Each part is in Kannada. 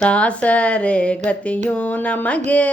ದಾಸರೇ ಗತಿಯು ನಮಗೆ,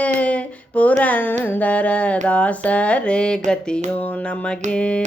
ಪುರಂದರ ದಾಸರೆ ಗತಿಯು ನಮಗೆ.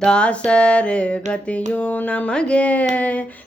ದಾಸರೇ ಗತಿಯು ನಮಗೆ,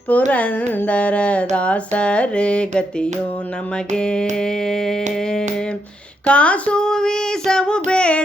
ಪುರಂದರ ದಾಸರೇ ಗತಿಯು ನಮಗೆ. ಕಾಸು ವೀಸವು ಬೇಡದಂಥ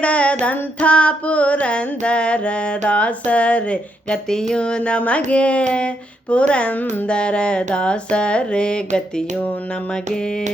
ಪುರಂದರ ದಾಸರೆ ಗತಿಯು ನಮಗೆ. ಪುರಂದರ ದಾಸರೆ ಗತಿಯು ನಮಗೆ.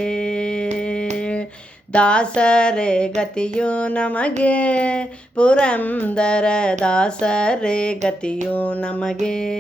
ದಾಸರೆ, ಗತಿಯು ನಮಗೆ. ಪುರಂದರ ದಾಸರೆ ಗತಿಯು ನಮಗೆ.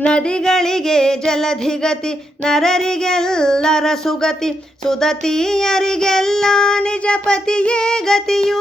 ನದಿಗಳಿಗೆ ಜಲಧಿಗತಿ, ನರರಿಗೆಲ್ಲರ ಸುಗತಿ ಸುದತಿಯರಿಗೆಲ್ಲ ನಿಜಪತಿಯೇ ಗತಿಯೂ.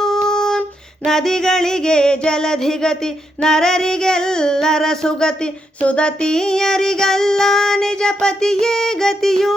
ನದಿಗಳಿಗೆ ಜಲಧಿಗತಿ, ನರರಿಗೆಲ್ಲರ ಸುಗತಿ ಸುದತಿಯರಿಗೆಲ್ಲ ನಿಜಪತಿಯೇ ಗತಿಯೂ.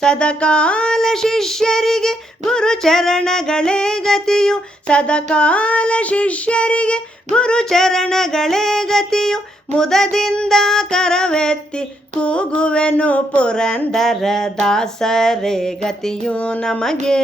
ಸದಕಾಲ ಶಿಷ್ಯರಿಗೆ ಗುರು ಚರಣಗಳೇ ಗತಿಯು. ಸದಕಾಲ ಶಿಷ್ಯರಿಗೆ ಗುರು ಚರಣಗಳೇ ಗತಿಯು. ಮುದದಿಂದ ಕರವೆತ್ತಿ ಕೂಗುವೆನು ಪುರಂದರ ದಾಸರೇ ಗತಿಯು ನಮಗೆ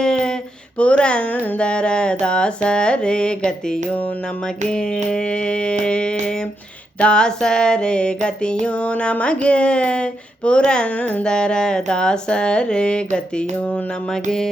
ಪುರಂದರ ದಾಸರೇ ಗತಿಯು ನಮಗೆ ದಾಸರೇ ಗತಿಯು ನಮಗೆ ಪುರಂದರ ದಾಸರೇ ಗತಿಯು ನಮಗೆ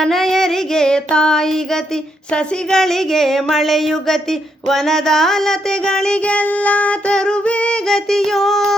ತನಯರಿಗೆ ತಾಯಿ ಗತಿ, ಸಸಿಗಳಿಗೆ ಮಳೆಯುಗತಿ ವನದಾಲತೆಗಳಿಗೆಲ್ಲ ತರುವೆ ಗತಿಯೋ.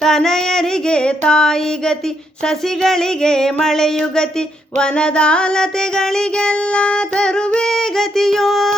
ತನಯರಿಗೆ ತಾಯಿ ಗತಿ, ಸಸಿಗಳಿಗೆ ಮಳೆಯುಗತಿ ವನದಾಲತೆಗಳಿಗೆಲ್ಲ ತರುವೆ ಗತಿಯೋ.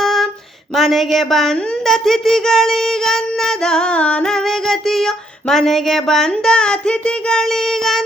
ಮನೆಗೆ ಬಂದ ಅತಿಥಿಗಳಿಗನ್ನದಾನವೇ ಗತಿಯೋ. ಮನೆಗೆ ಬಂದ ಅತಿಥಿಗಳಿಗನ್ನದಾನವೇ ಗತಿಯೋ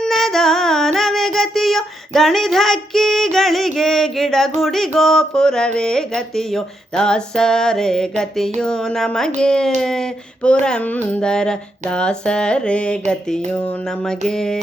ದಣಿಧಕ್ಕಿಗಳಿಗೆ ಗಿಡಗುಡಿ ಗೋಪುರವೇ ಗತಿಯು, ದಾಸರೇ ಗತಿಯು ನಮಗೆ. ಪುರಂದರ ದಾಸರೇ ಗತಿಯು ನಮಗೆ.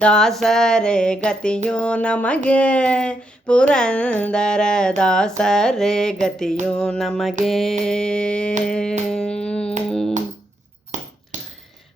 ದಾಸರೇ ಗತಿಯು ನಮಗೆ. ಪುರಂದರ ದಾಸರೇ ಗತಿಯು ನಮಗೆ.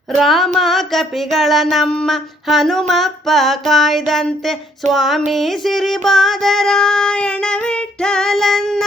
ರಾಮ ಕಪಿಗಳ ನಮ್ಮ ಹನುಮಪ್ಪ ಕಾಯ್ದಂತೆ ಸ್ವಾಮಿ ಸಿರಿಬಾದರಾಯಣ ವಿಠಲನ್ನ.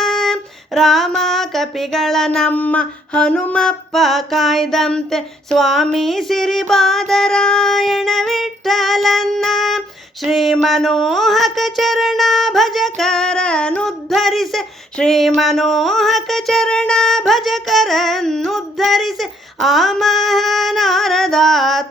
ರಾಮ ಕಪಿಗಳ ನಮ್ಮ ಹನುಮಪ್ಪ ಕಾಯ್ದಂತೆ ಸ್ವಾಮಿ ಸಿರಿಬಾದರಾಯಣ ವಿಠಲನ್ನ. ಶ್ರೀ ಮನೋಹಕ ಚರಣ ಭಜಕರನುದ್ಧರಿಸೆ ಶ್ರೀ ಮನೋಹಕ ಚರಣ ಭಜಕರನ್ನುದ್ಧರಿಸೆ ಆ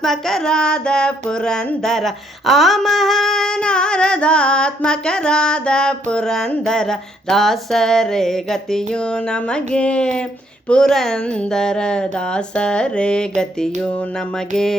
ಮಹಾನಾರದಾತ್ಮಕರಾದ ಪುರಂದರ, ಆ ಮಹಾನಾರದಾತ್ಮಕರಾದ ಪುರಂದರ, ದಾಸರೇ ಗತಿಯು ನಮಗೆ. ಪುರಂದರ, ದಾಸರೇ ಗತಿಯು ನಮಗೆ.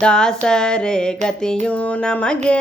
ದಾಸರೇ ಗತಿಯು ನಮಗೆ.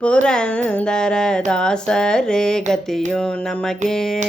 ಪುರಂದರ, ದಾಸರೇ ಗತಿಯು ನಮಗೆ.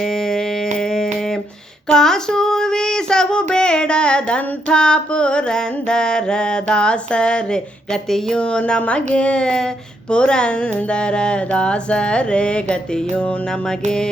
ಕಾಸು ವೀಸವು ಬೇಡದಂಥ ಪುರಂದರ ದಾಸರೆ ಗತಿಯು ನಮಗೆ. ಪುರಂದರ ದಾಸರೆ ಗತಿಯು ನಮಗೆ.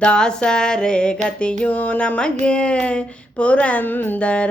ದಾಸರೆ, ಗತಿಯು ನಮಗೆ. ಪುರಂದರ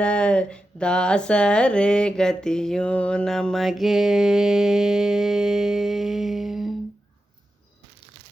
ದಾಸರೆ ಗತಿಯು ನಮಗೆ.